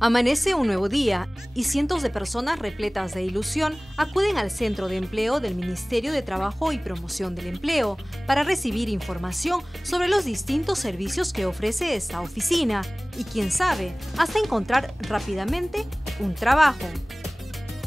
Amanece un nuevo día y cientos de personas repletas de ilusión acuden al centro de empleo del Ministerio de Trabajo y Promoción del Empleo para recibir información sobre los distintos servicios que ofrece esta oficina y quién sabe, hasta encontrar rápidamente un trabajo.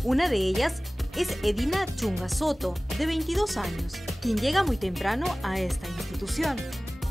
Una de ellas es Edina Chunga Soto, de 22 años, quien llega muy temprano a esta institución.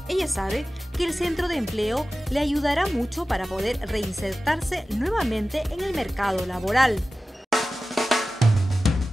Ella sabe que el centro de empleo le ayudará mucho para poder reinsertarse nuevamente en el mercado laboral.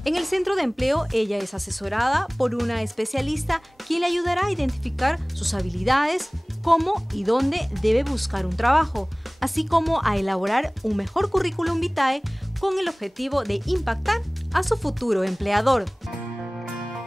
En el centro de empleo, ella es asesorada por una especialista quien le ayudará a identificar sus habilidades, cómo y dónde debe buscar un trabajo, así como a elaborar un mejor currículum vitae con el objetivo de impactar a su futuro empleador.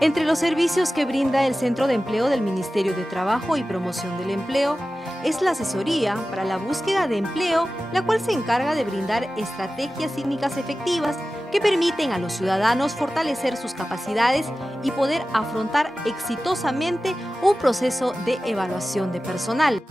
Entre los servicios que brinda el Centro de Empleo del Ministerio de Trabajo y Promoción del Empleo es la asesoría para la búsqueda de empleo, la cual se encarga de brindar estrategias técnicas efectivas que permiten a los ciudadanos fortalecer sus capacidades y poder afrontar exitosamente un proceso de evaluación de personal.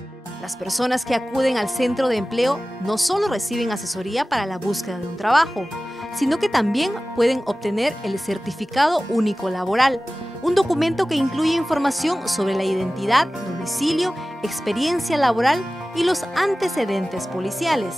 Las personas que acuden al centro de empleo no solo reciben asesoría para la búsqueda de un trabajo, sino que también pueden obtener el Certificado Único Laboral, un documento que incluye información sobre la identidad, domicilio, experiencia laboral y los antecedentes policiales.